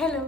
Hello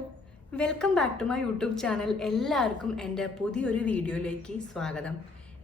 welcome back to my YouTube channel എല്ലാവർക്കും എന്റെ പുതിയൊരു വീഡിയോയിലേക്ക് സ്വാഗതം.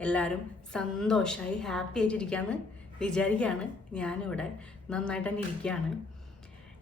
എല്ലാവരും സന്തോഷമായി ഹാപ്പി ആയിട്ടിരിക്കുകയെന്ന് വിചാരിക്കുകയാണ്. ഞാനിവിടെ നന്നായിട്ട് തന്നെ ഇരിക്കുകയാണ്.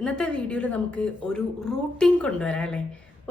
ഇന്നത്തെ വീഡിയോയിൽ നമുക്ക് ഒരു റൂട്ടീൻ കൊണ്ടുവരാം അല്ലേ?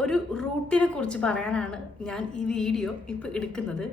ഒരു റൂട്ടിനെ കുറിച്ച് പറയാനാണ് ഞാൻ ഈ വീഡിയോ ഇപ്പോൾ എടുക്കുന്നത്.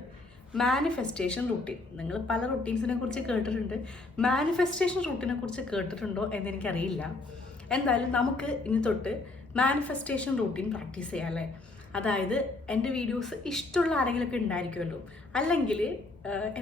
മാനിഫെസ്റ്റേഷൻ റൂട്ടീൻ നിങ്ങൾ പല റൂട്ടീൻസിനെ കുറിച്ച് കേട്ടിട്ടുണ്ട്. മാനിഫെസ്റ്റേഷൻ റൂട്ടീനെ കുറിച്ച് കേട്ടിട്ടുണ്ടോ എന്ന് എനിക്കറിയില്ല. എന്തായാലും നമുക്ക് ഇനി തൊട്ട് മാനിഫെസ്റ്റേഷൻ റൂട്ടീൻ പ്രാക്ടീസ് ചെയ്യാമല്ലേ അതായത് എന്റെ വീഡിയോസ് ഇഷ്ടമുള്ള ആരെങ്കിലുമൊക്കെ ഉണ്ടായിരിക്കുമല്ലോ. അല്ലെങ്കിൽ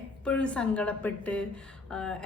എപ്പോഴും സങ്കടപ്പെട്ട്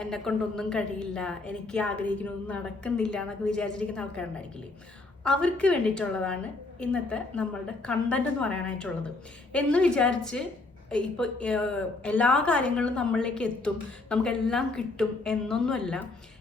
എന്നെ കൊണ്ടൊന്നും കഴിയില്ല എനിക്ക് ആഗ്രഹിക്കുന്നൊന്നും നടക്കുന്നില്ല എന്നൊക്കെ വിചാരിച്ചിരിക്കുന്ന ആൾക്കാരുണ്ടായിരിക്കില്ലേ? അവർക്ക് വേണ്ടിയിട്ടുള്ളതാണ് ഇന്നത്തെ നമ്മളുടെ കണ്ടന്റ് എന്ന് പറയാനായിട്ടുള്ളത്. എന്ന് വിചാരിച്ച് ഇപ്പോൾ എല്ലാ കാര്യങ്ങളും നമ്മളിലേക്ക് എത്തും നമുക്കെല്ലാം കിട്ടും എന്നൊന്നുമല്ല.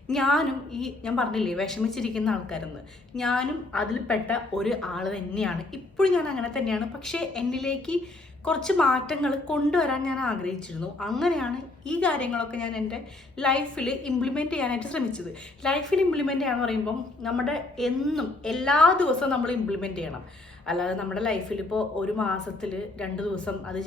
ഞാനും ഈ ഞാൻ പറഞ്ഞില്ലേ വിഷമിച്ചിരിക്കുന്ന ആൾക്കാരെന്ന്. ഞാനും അതിൽപ്പെട്ട ഒരു ആൾ തന്നെയാണ്. ഇപ്പോഴും ഞാൻ അങ്ങനെ തന്നെയാണ്. പക്ഷേ എന്നിലേക്ക് കുറച്ച് മാറ്റങ്ങൾ കൊണ്ടുവരാൻ ഞാൻ ആഗ്രഹിച്ചിരുന്നു. അങ്ങനെയാണ് ഈ കാര്യങ്ങളൊക്കെ ഞാൻ എന്റെ ലൈഫിൽ ഇംപ്ലിമെന്റ് ചെയ്യാനായിട്ട് ശ്രമിച്ചത്. ലൈഫിൽ ഇംപ്ലിമെന്റ് ചെയ്യാന്ന് പറയുമ്പം നമ്മുടെ എന്നും എല്ലാ ദിവസവും നമ്മൾ ഇംപ്ലിമെന്റ് ചെയ്യണം. അല്ലാതെ നമ്മുടെ ലൈഫിൽ ഇപ്പോൾ ഒരു മാസത്തിൽ രണ്ട് ദിവസം അത്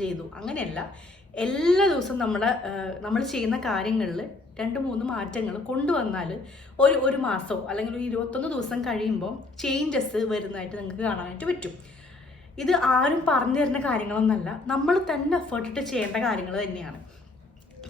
ചെയ്തു. അങ്ങനെയല്ല. എല്ലാ ദിവസവും നമ്മുടെ നമ്മൾ ചെയ്യുന്ന കാര്യങ്ങളിൽ രണ്ട് മൂന്ന് മാറ്റങ്ങൾ കൊണ്ടുവന്നാൽ ഒരു ഒരു മാസമോ അല്ലെങ്കിൽ ഒരു ഇരുപത്തൊന്ന് ദിവസം കഴിയുമ്പോൾ ചേഞ്ചസ് വരുന്നതായിട്ട് നിങ്ങൾക്ക് കാണാനായിട്ട് പറ്റും. ഇത് ആരും പറഞ്ഞു തരുന്ന കാര്യങ്ങളൊന്നല്ല. നമ്മൾ തന്നെ എഫേർട്ട് ഇട്ട് ചെയ്യേണ്ട കാര്യങ്ങൾ തന്നെയാണ്.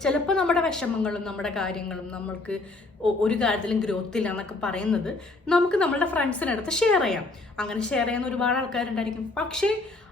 ചിലപ്പോൾ നമ്മുടെ വിഷമങ്ങളും നമ്മുടെ കാര്യങ്ങളും നമ്മൾക്ക് ഒരു കാര്യത്തിലും ഗ്രോത്ത് ഇല്ല എന്നൊക്കെ പറയുന്നത് നമുക്ക് നമ്മുടെ ഫ്രണ്ട്സിനടുത്ത് ഷെയർ ചെയ്യാം. അങ്ങനെ ഷെയർ ചെയ്യുന്ന ഒരുപാട് ആൾക്കാരുണ്ടായിരിക്കും. പക്ഷേ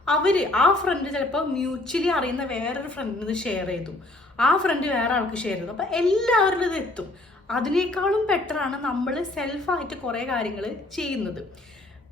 അവർ ആ ഫ്രണ്ട് ചിലപ്പോൾ മ്യൂച്വലി അറിയുന്ന വേറൊരു ഫ്രണ്ടിന് ഷെയർ ചെയ്തു. ആ ഫ്രണ്ട് വേറെ ആൾക്ക് ഷെയർ ചെയ്തു. അപ്പോൾ എല്ലാവരിലും ഇത് എത്തും. അതിനേക്കാളും ബെറ്ററാണ് നമ്മൾ സെൽഫായിട്ട് കുറേ കാര്യങ്ങൾ ചെയ്യുന്നത്.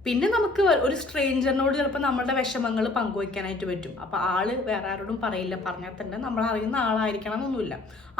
പിന്നെ നമുക്ക് ഒരു സ്ട്രേഞ്ചറിനോട് ചിലപ്പോൾ നമ്മുടെ വിഷമങ്ങൾ പങ്കുവയ്ക്കാനായിട്ട് പറ്റും. അപ്പോൾ ആൾ വേറെ ആരോടും പറയില്ല പറഞ്ഞാൽ തന്നെ നമ്മൾ അറിയുന്ന ആളായിരിക്കണം എന്നൊന്നുമില്ല.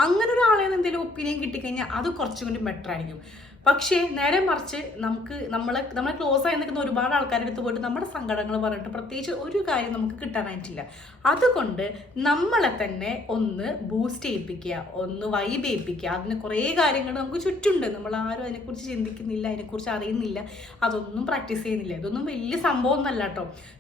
അങ്ങനെ ഒരാളെ എന്തെങ്കിലും ഒപ്പീനിയൻ കിട്ടിക്കഴിഞ്ഞാൽ അത് കുറച്ചും കൂടി ബെറ്റർ ആയിരിക്കും. പക്ഷേ നേരെ മറിച്ച് നമുക്ക് നമ്മളെ നമ്മളെ ക്ലോസ് ആയി നിൽക്കുന്ന ഒരുപാട് ആൾക്കാരുടെ അടുത്ത് പോയിട്ട് നമ്മുടെ സങ്കടങ്ങൾ പറഞ്ഞിട്ട് പ്രത്യേകിച്ച് ഒരു കാര്യം നമുക്ക് കിട്ടാനായിട്ടില്ല. അതുകൊണ്ട് നമ്മളെ തന്നെ ഒന്ന് ബൂസ്റ്റ് ചെയ്യിപ്പിക്കുക ഒന്ന് വൈബ് ചെയ്യിപ്പിക്കുക അതിന് കുറേ കാര്യങ്ങൾ നമുക്ക് ചുറ്റുണ്ട് നമ്മൾ ആരും അതിനെക്കുറിച്ച് ചിന്തിക്കുന്നില്ല അതിനെക്കുറിച്ച് അറിയുന്നില്ല. അതൊന്നും പ്രാക്ടീസ് ചെയ്യുന്നില്ല. ഇതൊന്നും വലിയ സംഭവം ഒന്നല്ല കേട്ടോ.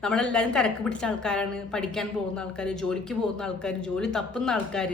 നമ്മളെല്ലാവരും തിരക്ക് പിടിച്ച ആൾക്കാരാണ്. പഠിക്കാൻ പോകുന്ന ആൾക്കാർ ജോലിക്ക് പോകുന്ന ആൾക്കാർ ജോലി തപ്പുന്ന ആൾക്കാർ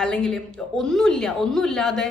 അല്ലെങ്കിൽ ഒന്നുമില്ല ഒന്നുമില്ലാതെ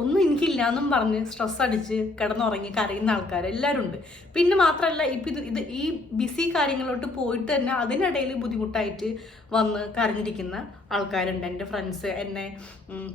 ഒന്നും എനിക്കില്ല എന്നും പറഞ്ഞ് സ്ട്രെസ് അടിച്ച് കിടന്നുറങ്ങി കരയുന്ന ആൾക്കാർ എല്ലാവരും ഉണ്ട് പിന്നെ മാത്രമല്ല ഇപ്പം ഇത് ഇത് ഈ ബിസി കാര്യങ്ങളിലോട്ട് പോയിട്ട് തന്നെ അതിനിടയിൽ ബുദ്ധിമുട്ടായിട്ട് വന്ന് കരഞ്ഞിരിക്കുന്ന ആൾക്കാരുണ്ട്. എന്റെ ഫ്രണ്ട്സ് എന്നെ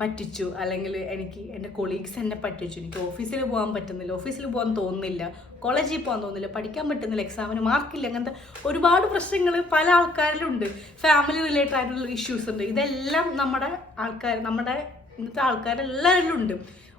പറ്റിച്ചു. അല്ലെങ്കിൽ എനിക്ക് എന്റെ കൊളീഗ്സ് എന്നെ പറ്റിച്ചു. എനിക്ക് ഓഫീസിൽ പോകാൻ പറ്റുന്നില്ല. ഓഫീസിൽ പോകാൻ തോന്നുന്നില്ല. കോളേജിൽ പോകാൻ തോന്നുന്നില്ല. പഠിക്കാൻ പറ്റുന്നില്ല. എക്സാമിന് മാർക്കില്ല അങ്ങനത്തെ ഒരുപാട് പ്രശ്നങ്ങൾ പല ആൾക്കാരിലുണ്ട്. ഫാമിലി റിലേറ്റഡ് ആയിട്ടുള്ള ഇഷ്യൂസ് ഉണ്ട്. ഇതെല്ലാം നമ്മുടെ ആൾക്കാർ നമ്മുടെ ഇന്നത്തെ ആൾക്കാരെല്ലാവരിലും ഉണ്ട്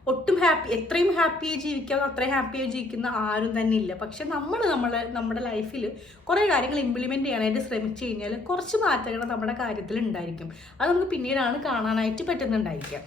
ഒട്ടും ഹാപ്പി എത്രയും ഹാപ്പിയായി ജീവിക്കാം അത്രയും ഹാപ്പിയായി ജീവിക്കുന്ന ആരും തന്നെ ഇല്ല. പക്ഷെ നമ്മൾ നമ്മൾ നമ്മുടെ ലൈഫിൽ കുറേ കാര്യങ്ങൾ ഇംപ്ലിമെന്റ് ചെയ്യാനായിട്ട് ശ്രമിച്ചു കഴിഞ്ഞാൽ കുറച്ച് മാറ്റങ്ങൾ നമ്മുടെ കാര്യത്തിൽ ഉണ്ടായിരിക്കും. അത് നമുക്ക് പിന്നീടാണ് കാണാനായിട്ട് പറ്റുന്നുണ്ടായിരിക്കുക.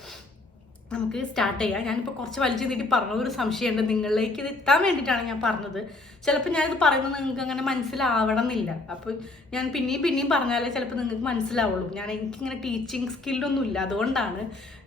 നമുക്ക് സ്റ്റാർട്ട് ചെയ്യാം. ഞാനിപ്പോൾ കുറച്ച് വലിച്ചു നീട്ടി പറഞ്ഞത് ഒരു സംശയമുണ്ട് നിങ്ങളിലേക്ക് ഇത് എത്താൻ വേണ്ടിയിട്ടാണ് ഞാൻ പറഞ്ഞത്. ചിലപ്പോൾ ഞാനിത് പറയുന്നത് നിങ്ങൾക്ക് അങ്ങനെ മനസ്സിലാവണം എന്നില്ല. അപ്പോൾ ഞാൻ പിന്നെയും പിന്നെയും പറഞ്ഞാലേ ചിലപ്പോൾ നിങ്ങൾക്ക് മനസ്സിലാവുള്ളൂ. ഞാൻ എനിക്കിങ്ങനെ ടീച്ചിങ് സ്കില്ലൊന്നും ഇല്ല. അതുകൊണ്ടാണ്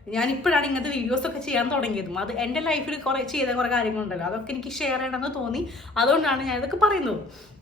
ഞാൻ ഇപ്പോഴാണ് ഇങ്ങനത്തെ വീഡിയോസ് ഒക്കെ ചെയ്യാൻ തുടങ്ങിയതും. അത് എന്റെ ലൈഫിൽ കുറേ ചെയ്ത കുറേ കാര്യങ്ങളുണ്ടല്ലോ. അതൊക്കെ എനിക്ക് ഷെയർ ചെയ്യണമെന്ന് തോന്നി. അതുകൊണ്ടാണ് ഞാൻ ഇതൊക്കെ പറയുന്നത്.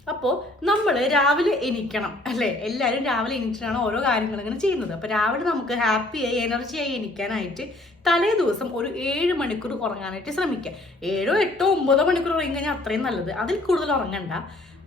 അപ്പോൾ നമ്മൾ രാവിലെ എണീക്കണം അല്ലേ? എല്ലാവരും രാവിലെ എണീറ്റിട്ടാണ് ഓരോ കാര്യങ്ങൾ ഇങ്ങനെ ചെയ്യുന്നത്. അപ്പോൾ രാവിലെ നമുക്ക് ഹാപ്പിയായി എനർജിയായി എണീക്കാനായിട്ട് തലേ ദിവസം ഒരു ഏഴ് മണിക്കൂർ ഉറങ്ങാനായിട്ട് ശ്രമിക്കുക. ഏഴോ എട്ടോ ഒമ്പതോ മണിക്കൂർ ഉറങ്ങി കഴിഞ്ഞാൽ അത്രയും നല്ലത്. അതിൽ കൂടുതൽ ഉറങ്ങണ്ട.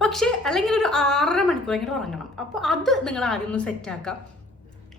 പക്ഷേ അല്ലെങ്കിൽ ഒരു ആറര മണിക്കൂറെങ്കിലും ഉറങ്ങണം. അപ്പോൾ അത് നിങ്ങൾ ആദ്യം ഒന്ന് സെറ്റാക്കാം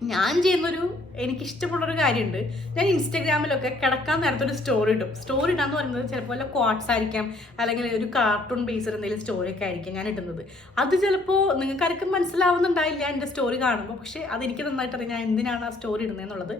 ഞാൻ ചെയ്യുന്നൊരു എനിക്കിഷ്ടമുള്ളൊരു കാര്യമുണ്ട് ഞാൻ ഇൻസ്റ്റാഗ്രാമിലൊക്കെ കിടക്കാൻ നേരത്തെ ഒരു സ്റ്റോറി ഇടും. സ്റ്റോറി ഇടാന്ന് പറയുന്നത് ചിലപ്പോൾ വല്ല ക്വാട്സ് ആയിരിക്കാം അല്ലെങ്കിൽ ഒരു കാർട്ടൂൺ ബേസ്ഡ് എന്തെങ്കിലും സ്റ്റോറിയൊക്കെ ആയിരിക്കും ഞാൻ ഇടുന്നത്. അത് ചിലപ്പോൾ നിങ്ങൾക്ക് ആർക്കും മനസ്സിലാവുന്നുണ്ടായില്ല എന്റെ സ്റ്റോറി കാണുമ്പോൾ പക്ഷേ അതെനിക്ക് നന്നായിട്ട് അറിയാം ഞാൻ എന്തിനാണ് ആ സ്റ്റോറി ഇടുന്നതെന്നുള്ളത്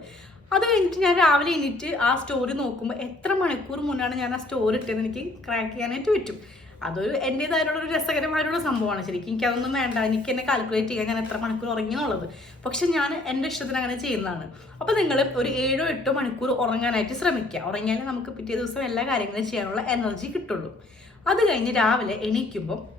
അത് കഴിഞ്ഞിട്ട് ഞാൻ രാവിലെ എണീറ്റ് ആ സ്റ്റോറി നോക്കുമ്പോൾ എത്ര മണിക്കൂർ മുന്നാണ് ഞാൻ ആ സ്റ്റോറി ഇട്ടതെന്ന് എനിക്ക് ക്രാക്ക് ചെയ്യാനായിട്ട് പറ്റും. അതൊരു എന്റെതായിട്ടുള്ള ഒരു രസകരമായിട്ടുള്ള സംഭവമാണ്. ശരിക്കും എനിക്ക് അതൊന്നും വേണ്ട. എനിക്ക് എന്നെ കാൽക്കുലേറ്റ് ചെയ്യാൻ ഞാൻ എത്ര മണിക്കൂർ ഉറങ്ങി എന്നുള്ളത് പക്ഷെ ഞാൻ എന്റെ ഇഷ്ടത്തിന് അങ്ങനെ ചെയ്യുന്നതാണ്. അപ്പോൾ നിങ്ങൾ ഒരു ഏഴോ എട്ടോ മണിക്കൂർ ഉറങ്ങാനായിട്ട് ശ്രമിക്കുക. ഉറങ്ങിയാലേ നമുക്ക് പിറ്റേ ദിവസം എല്ലാ കാര്യങ്ങളും ചെയ്യാനുള്ള എനർജി കിട്ടുള്ളൂ. അത് കഴിഞ്ഞ് രാവിലെ എണീക്കുമ്പോൾ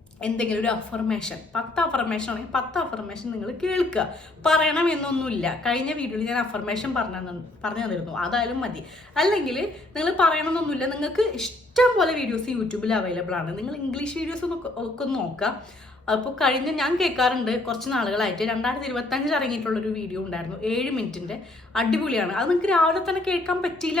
എന്തെങ്കിലും ഒരു അഫർമേഷൻ പത്ത് അഫർമേഷൻ ആണെങ്കിൽ പത്ത് അഫർമേഷൻ നിങ്ങൾ കേൾക്കുക. പറയണം എന്നൊന്നുമില്ല. കഴിഞ്ഞ വീഡിയോയിൽ ഞാൻ അഫർമേഷൻ പറഞ്ഞു പറഞ്ഞു തന്നിരുന്നു. അതായാലും മതി. അല്ലെങ്കിൽ നിങ്ങൾ പറയണമെന്നൊന്നുമില്ല. നിങ്ങൾക്ക് ഇഷ്ടം പോലെ വീഡിയോസ് യൂട്യൂബിൽ അവൈലബിൾ ആണ്. നിങ്ങൾ ഇംഗ്ലീഷ് വീഡിയോസ് ഒക്കെ നോക്കുക. അപ്പോൾ കഴിഞ്ഞ ഞാൻ കേൾക്കാറുണ്ട് കുറച്ച് നാളുകളായിട്ട്. രണ്ടായിരത്തി ഇരുപത്തഞ്ചിൽ ഇറങ്ങിയിട്ടുള്ളൊരു വീഡിയോ ഉണ്ടായിരുന്നു. ഏഴ് മിനിറ്റിന്റെ അടിപൊളിയാണ്. അത് നിങ്ങൾക്ക് രാവിലെ തന്നെ കേൾക്കാൻ പറ്റിയില്ല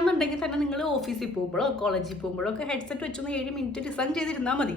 എന്നുണ്ടെങ്കിൽ തന്നെ നിങ്ങൾ ഓഫീസിൽ പോകുമ്പോഴോ കോളേജിൽ പോകുമ്പോഴോ ഒക്കെ ഹെഡ്സെറ്റ് വെച്ചൊന്ന് ഏഴ് മിനിറ്റ് ഡിസൈൻ ചെയ്തിരുന്നാൽ മതി.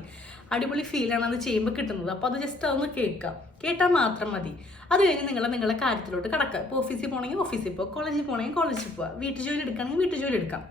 അടിപൊളി ഫീലാണ് അത് ചെയ്യുമ്പോൾ കിട്ടുന്നത്. അപ്പോൾ അത് ജസ്റ്റ് അതൊന്ന് കേൾക്കാം. കേട്ടാൽ മാത്രം മതി. അത് കഴിഞ്ഞ് നിങ്ങൾ നിങ്ങളുടെ കാര്യത്തിലോട്ട് കിടക്കുക ഇപ്പോൾ ഓഫീസിൽ പോകണമെങ്കിൽ ഓഫീസിൽ പോകുക കോളേജിൽ പോകണമെങ്കിൽ കോളേജിൽ പോവുക വീട്ടു ജോലി എടുക്കണമെങ്കിൽ വീട്ടു ജോലി എടുക്കാം.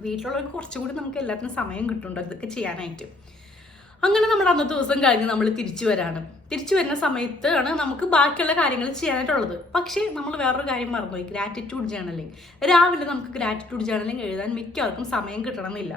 വീട്ടിലുള്ളവർക്ക് കുറച്ചുകൂടി നമുക്ക് എല്ലാത്തിനും സമയം കിട്ടുന്നുണ്ട്. ഇതൊക്കെ ചെയ്യാനായിട്ട്. അങ്ങനെ നമ്മൾ അന്നത്തെ ദിവസം കഴിഞ്ഞ് നമ്മൾ തിരിച്ചു വരാണ്. തിരിച്ചു വരുന്ന സമയത്താണ് നമുക്ക് ബാക്കിയുള്ള കാര്യങ്ങൾ ചെയ്യാനായിട്ടുള്ളത്. പക്ഷേ നമ്മൾ വേറൊരു കാര്യം മറന്നുപോയി. ഗ്രാറ്റിറ്റ്യൂഡ് ജേണലിങ് രാവിലെ നമുക്ക് ഗ്രാറ്റിറ്റ്യൂഡ് ജേണലിങ് എഴുതാൻ മിക്കവർക്കും സമയം കിട്ടണമെന്നില്ല.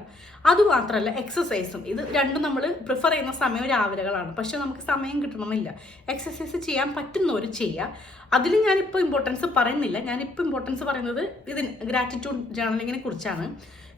അതുമാത്രമല്ല എക്സസൈസും ഇത് രണ്ടും നമ്മൾ പ്രിഫർ ചെയ്യുന്ന സമയം രാവിലെകളാണ്. പക്ഷെ നമുക്ക് സമയം കിട്ടണമെന്നില്ല. എക്സസൈസ് ചെയ്യാൻ പറ്റുന്നവർ ചെയ്യുക. അതിൽ ഞാനിപ്പോൾ ഇമ്പോർട്ടൻസ് പറയുന്നില്ല. ഞാനിപ്പോൾ ഇമ്പോർട്ടൻസ് പറയുന്നത് ഇതിന് ഗ്രാറ്റിറ്റ്യൂഡ് ജേണലിങ്ങിനെ കുറിച്ചാണ്.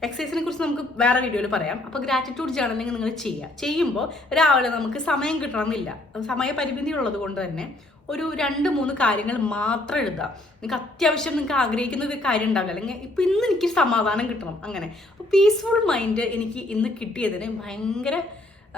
എക്സസൈസിനെ കുറിച്ച് നമുക്ക് വേറെ വീഡിയോയിൽ പറയാം. അപ്പോൾ ഗ്രാറ്റിറ്റ്യൂഡ് ജേർണലിംഗ് നിങ്ങൾ ചെയ്യുക ചെയ്യുമ്പോൾ രാവിലെ നമുക്ക് സമയം കിട്ടണമെന്നില്ല. സമയപരിമിതി ഉള്ളത് കൊണ്ട് തന്നെ ഒരു രണ്ട് മൂന്ന് കാര്യങ്ങൾ മാത്രം എഴുതുക നിങ്ങൾക്ക് അത്യാവശ്യം നിങ്ങൾക്ക് ആഗ്രഹിക്കുന്ന ഒരു കാര്യം ഉണ്ടാവില്ല. അല്ലെങ്കിൽ ഇപ്പം ഇന്ന് എനിക്ക് സമാധാനം കിട്ടണം. അങ്ങനെ. അപ്പോൾ പീസ്ഫുൾ മൈൻഡ് എനിക്ക് ഇന്ന് കിട്ടിയതിന് ഭയങ്കര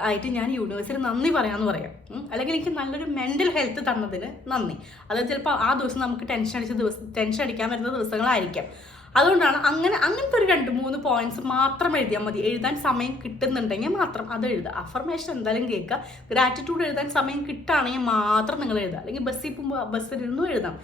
ആയിട്ട് ഞാൻ യൂണിവേഴ്സിന് നന്ദി പറയാമെന്ന് പറയാം. അല്ലെങ്കിൽ എനിക്ക് നല്ലൊരു മെന്റൽ ഹെൽത്ത് തന്നതിന് നന്ദി. അതായത് ചിലപ്പോൾ ആ ദിവസം നമുക്ക് ടെൻഷൻ അടിച്ച ദിവസം ടെൻഷൻ അടിക്കാൻ വരുന്ന ദിവസങ്ങളായിരിക്കാം. അതുകൊണ്ടാണ് അങ്ങനെ അങ്ങനത്തെ ഒരു രണ്ട് മൂന്ന് പോയിന്റ്സ് മാത്രം എഴുതിയാൽ മതി. എഴുതാൻ സമയം കിട്ടുന്നുണ്ടെങ്കിൽ മാത്രം അത് എഴുതുക. അഫർമേഷൻ എന്തായാലും കേൾക്കുക. ഗ്രാറ്റിറ്റ്യൂഡ് എഴുതാൻ സമയം കിട്ടുകയാണെങ്കിൽ മാത്രം നിങ്ങൾ എഴുതുക. അല്ലെങ്കിൽ ബസ്സിൽ പോകുമ്പോൾ ബസ്സിലിരുന്നും എഴുതാം.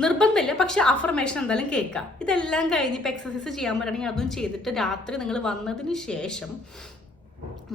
നിർബന്ധമില്ല പക്ഷെ അഫർമേഷൻ എന്തായാലും കേൾക്കുക. ഇതെല്ലാം കഴിഞ്ഞ് ഇപ്പോൾ എക്സസൈസ് ചെയ്യാൻ പറ്റുകയാണെങ്കിൽ അതും ചെയ്തിട്ട് രാത്രി നിങ്ങൾ വന്നതിന് ശേഷം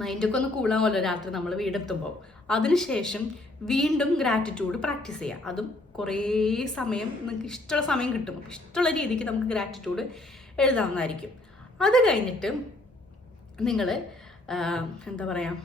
മൈൻഡൊക്കെ ഒന്ന് കൂളാമല്ലോ രാത്രി നമ്മൾ വീടെത്തുമ്പോൾ അതിനുശേഷം വീണ്ടും ഗ്രാറ്റിറ്റ്യൂഡ് പ്രാക്ടീസ് ചെയ്യുക അതും കുറേ സമയം നിങ്ങൾക്ക് ഇഷ്ടമുള്ള സമയം കിട്ടും. അപ്പോൾ ഇഷ്ടമുള്ള രീതിക്ക് നമുക്ക് ഗ്രാറ്റിറ്റ്യൂഡ് എഴുതാവുന്നതായിരിക്കും. അത് കഴിഞ്ഞിട്ട് നിങ്ങൾ എന്താ പറയുക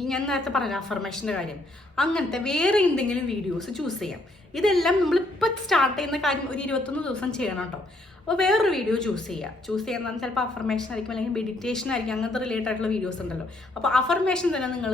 ഈ ഞാൻ നേരത്തെ പറഞ്ഞ അഫർമേഷന്റെ കാര്യം. അങ്ങനത്തെ വേറെ എന്തെങ്കിലും വീഡിയോസ് ചൂസ് ചെയ്യാം. ഇതെല്ലാം നമ്മളിപ്പോൾ സ്റ്റാർട്ട് ചെയ്യുന്ന കാര്യം ഒരു ഇരുപത്തൊന്ന് ദിവസം ചെയ്യണം കേട്ടോ. അപ്പോൾ വേറൊരു വീഡിയോ ചൂസ് ചെയ്യുക ചൂസ് ചെയ്യാൻ ചിലപ്പോൾ അഫർമേഷൻ ആയിരിക്കും അല്ലെങ്കിൽ മെഡിറ്റേഷൻ ആയിരിക്കും അങ്ങനത്തെ റിലേറ്റഡ് ആയിട്ടുള്ള വീഡിയോസ് ഉണ്ടല്ലോ. അപ്പോൾ അഫർമേഷൻ തന്നെ നിങ്ങൾ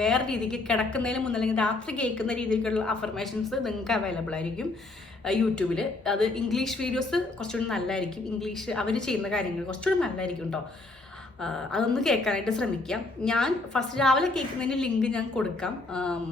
വേറെ രീതിക്ക് കിടക്കുന്നതിന് മുന്നേ അല്ലെങ്കിൽ രാത്രി കേൾക്കുന്ന രീതിക്കുള്ള അഫർമേഷൻസ് നിങ്ങൾക്ക് അവൈലബിൾ ആയിരിക്കും. യൂട്യൂബിൽ അത് ഇംഗ്ലീഷ് വീഡിയോസ് കുറച്ചുകൂടി നല്ലതായിരിക്കും ഇംഗ്ലീഷ് അവർ ചെയ്യുന്ന കാര്യങ്ങൾ കുറച്ചുകൂടി നല്ലതായിരിക്കും കേട്ടോ അതൊന്ന് കേൾക്കാനായിട്ട് ശ്രമിക്കാം. ഞാൻ ഫസ്റ്റ് രാവിലെ കേൾക്കുന്നതിന്റെ ലിങ്ക് ഞാൻ കൊടുക്കാം.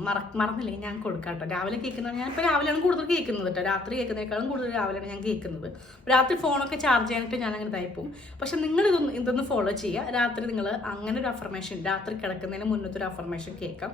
മറ മറന്നില്ലെങ്കിൽ ഞാൻ കൊടുക്കാം കേട്ടോ. രാവിലെ ഞാൻ ഞാനിപ്പോൾ രാവിലെയാണ് കൂടുതൽ കേൾക്കുന്നത് കേട്ടോ. രാത്രി കേൾക്കുന്നതിനേക്കാളും കൂടുതൽ രാവിലെയാണ് ഞാൻ കേൾക്കുന്നത്. രാത്രി ഫോണൊക്കെ ചാർജ് ചെയ്യാനായിട്ട് ഞാൻ അങ്ങനെ തയ്പ്പും പക്ഷെ നിങ്ങൾ ഇതൊന്ന് ഇതൊന്ന് ഫോളോ ചെയ്യുക. രാത്രി നിങ്ങൾ അങ്ങനെ ഒരു അഫർമേഷൻ രാത്രി കിടക്കുന്നതിന് മുന്നത്തെ ഒരു അഫർമേഷൻ കേൾക്കാം.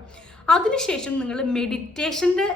അതിനുശേഷം നിങ്ങൾ മെഡിറ്റേഷന്റെ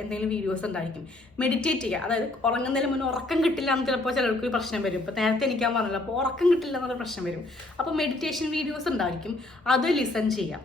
എന്തെങ്കിലും വീഡിയോസ് ഉണ്ടായിരിക്കും. മെഡിറ്റേറ്റ് ചെയ്യുക. അതായത് ഉറങ്ങുന്നതിന് മുന്നേ ഉറക്കം കിട്ടില്ല എന്ന് ചിലപ്പോൾ ചിലർക്ക് പ്രശ്നം വരും. ഇപ്പോൾ നേരത്തെ എനിക്കാൻ പറഞ്ഞല്ലോ. അപ്പോൾ ഉറക്കം കിട്ടില്ല എന്നൊരു പ്രശ്നം വരും. അപ്പോൾ മെഡിറ്റേഷൻ വീഡിയോസ് ഉണ്ടായിരിക്കും. അത് ലിസൺ ചെയ്യാം.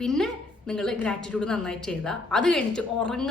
പിന്നെ നിങ്ങൾ ഗ്രാറ്റിറ്റ്യൂഡ് നന്നായിട്ട് ചെയ്താൽ അത് കഴിഞ്ഞിട്ട് ഉറങ്ങ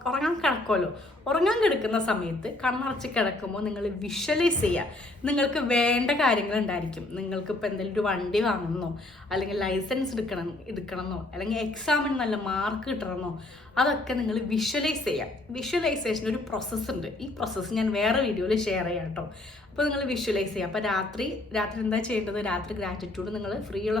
ഉറങ്ങാൻ കിടക്കുമല്ലോ ഉറങ്ങാൻ കിടക്കുന്ന സമയത്ത് കണ്ണടച്ച് കിടക്കുമ്പോൾ നിങ്ങൾ വിഷ്വലൈസ് ചെയ്യുക നിങ്ങൾക്ക് വേണ്ട കാര്യങ്ങൾ ഉണ്ടായിരിക്കും. നിങ്ങൾക്ക് ഇപ്പോൾ എന്തെങ്കിലും ഒരു വണ്ടി വാങ്ങണമെന്നോ അല്ലെങ്കിൽ ലൈസൻസ് എടുക്കണം എടുക്കണമെന്നോ അല്ലെങ്കിൽ എക്സാമിന് നല്ല മാർക്ക് കിട്ടണമെന്നോ അതൊക്കെ നിങ്ങൾ വിഷ്വലൈസ് ചെയ്യാം. വിഷ്വലൈസേഷൻ ഒരു പ്രോസസ്സ് ഉണ്ട്. ഈ പ്രോസസ്സ് ഞാൻ വേറെ വീഡിയോയിൽ ഷെയർ ചെയ്യാം കേട്ടോ അപ്പോൾ നിങ്ങൾ വിഷ്വലൈസ് ചെയ്യുക അപ്പോൾ രാത്രി രാത്രി എന്താ ചെയ്യേണ്ടത്? രാത്രി ഗ്രാറ്റിറ്റ്യൂഡ് നിങ്ങൾ ഫ്രീ ഉള്ള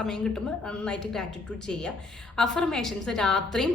സമയം കിട്ടുമ്പോൾ നന്നായിട്ട് ഗ്രാറ്റിറ്റ്യൂഡ് ചെയ്യുക അഫർമേഷൻസ് രാത്രിയും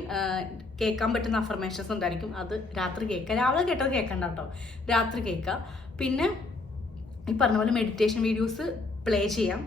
കേൾക്കാൻ പറ്റുന്ന അഫർമേഷൻസ് ഉണ്ടായിരിക്കും അത് രാത്രി കേൾക്കുക. രാവിലെ കേട്ടത് കേൾക്കണ്ട കേട്ടോ രാത്രി കേൾക്കുക. പിന്നെ ഈ പറഞ്ഞ പോലെ മെഡിറ്റേഷൻ വീഡിയോസ് പ്ലേ ചെയ്യാം.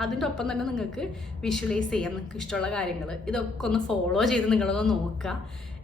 അതിന്റെ ഒപ്പം തന്നെ നിങ്ങൾക്ക് വിഷ്വലൈസ് ചെയ്യാം നിങ്ങൾക്ക് ഇഷ്ടമുള്ള കാര്യങ്ങൾ. ഇതൊക്കെ ഒന്ന് ഫോളോ ചെയ്ത് നിങ്ങളൊന്ന് നോക്കുക.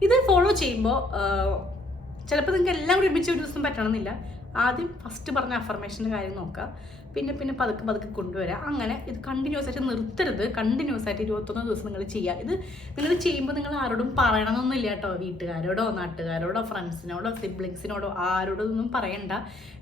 ഇത് ഫോളോ ചെയ്യുമ്പോൾ ചിലപ്പോൾ നിങ്ങൾക്ക് എല്ലാം ഒരുമിച്ച് ഒരു ദിവസം പറ്റണമെന്നില്ല. ആദ്യം ഫസ്റ്റ് പറഞ്ഞ അഫർമേഷന്റെ കാര്യം നോക്കുക. പിന്നെ പിന്നെ പതുക്കെ പതുക്കെ കൊണ്ടുവരാം. അങ്ങനെ ഇത് കണ്ടിന്യൂസ് ആയിട്ട് നിർത്തരുത്. കണ്ടിന്യൂസ് ആയിട്ട് ഇരുപത്തൊന്ന് ദിവസം നിങ്ങൾ ചെയ്യുക ഇത് നിങ്ങൾ ചെയ്യുമ്പോൾ നിങ്ങൾ ആരോടും പറയണമെന്നൊന്നുമില്ല കേട്ടോ. വീട്ടുകാരോടോ നാട്ടുകാരോടോ ഫ്രണ്ട്സിനോടോ സിബ്ലിങ്സിനോടോ ആരോടൊന്നും പറയണ്ട.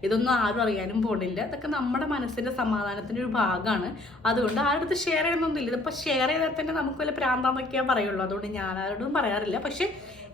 ഇതൊന്നും ആരും അറിയാനും പോണില്ല. ഇതൊക്കെ നമ്മുടെ മനസ്സിന്റെ സമാധാനത്തിന്റെ ഒരു ഭാഗമാണ് അതുകൊണ്ട് ആരുടെ ഷെയർ ചെയ്യണമെന്നൊന്നുമില്ല ഇതിപ്പോൾ ഷെയർ ചെയ്താൽ തന്നെ നമുക്ക് വല്ല പ്രാന്തമൊക്കെയാ പറയുള്ളൂ. അതുകൊണ്ട് ഞാൻ ആരോടും പറയാറില്ല. പക്ഷേ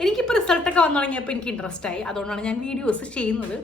എനിക്കിപ്പോൾ റിസൾട്ടൊക്കെ വന്നു തുടങ്ങിയപ്പോൾ എനിക്ക് ഇൻട്രസ്റ്റ് ആയി. അതുകൊണ്ടാണ് ഞാൻ വീഡിയോസ് ചെയ്യുന്നത്.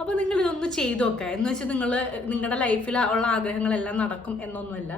അപ്പോൾ നിങ്ങൾ ഇതൊന്ന് ചെയ്തു നോക്കുക എന്ന് വെച്ചാൽ നിങ്ങൾ നിങ്ങളുടെ ലൈഫിൽ ഉള്ള ആഗ്രഹങ്ങളെല്ലാം നടക്കും എന്നൊന്നുമല്ല.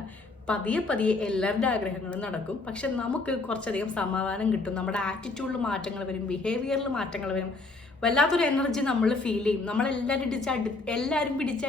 പതിയെ പതിയെ എല്ലാവരുടെ ആഗ്രഹങ്ങളും നടക്കും. പക്ഷെ നമുക്ക് കുറച്ചധികം സമാധാനം കിട്ടും. നമ്മുടെ ആറ്റിറ്റ്യൂഡിൽ മാറ്റങ്ങൾ വരും ബിഹേവിയറിൽ മാറ്റങ്ങൾ വരും. വല്ലാത്തൊരു എനർജി നമ്മൾ ഫീൽ ചെയ്യും. നമ്മളെല്ലാവരും ഇടിച്ച് അടി എല്ലാവരും പിടിച്ച്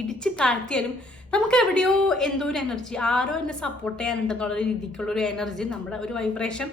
ഇടിച്ച് താഴ്ത്തിയാലും നമുക്ക് എവിടെയോ എന്തോ ഒരു എനർജി ആരോ എന്നെ സപ്പോർട്ട് ചെയ്യാനുണ്ടെന്നുള്ള രീതിക്കുള്ള ഒരു എനർജി നമ്മുടെ ഒരു വൈബ്രേഷൻ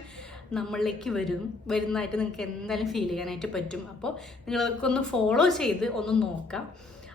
നമ്മളിലേക്ക് വരും. വരുന്നതായിട്ട് നിങ്ങൾക്ക് എന്തായാലും ഫീൽ ചെയ്യാനായിട്ട് പറ്റും. അപ്പോൾ നിങ്ങളൊക്കെ ഒന്ന് ഫോളോ ചെയ്ത് ഒന്ന് നോക്കാം.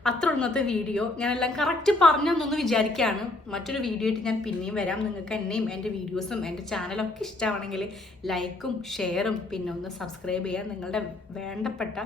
അത്ര ഇന്നത്തെ വീഡിയോ ഞാനെല്ലാം കറക്റ്റ് പറഞ്ഞെന്നൊന്ന് വിചാരിക്കുകയാണ്. മറ്റൊരു വീഡിയോ ആയിട്ട് ഞാൻ പിന്നെയും വരാം. നിങ്ങൾക്ക് എന്നെയും എന്റെ വീഡിയോസും എന്റെ ചാനലൊക്കെ ഇഷ്ടമാണെങ്കിൽ ലൈക്കും ഷെയറും പിന്നെ ഒന്ന് സബ്സ്ക്രൈബ് ചെയ്യുക. നിങ്ങളുടെ വേണ്ടപ്പെട്ട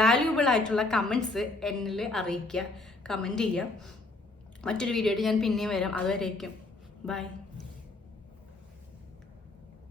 വാല്യൂബിൾ ആയിട്ടുള്ള കമൻസ് എന്നിൽ അറിയിക്കുക. കമന്റ് ചെയ്യുക. മറ്റൊരു വീഡിയോ ആയിട്ട് ഞാൻ പിന്നെയും വരാം. അതുവരേക്കും. ബൈ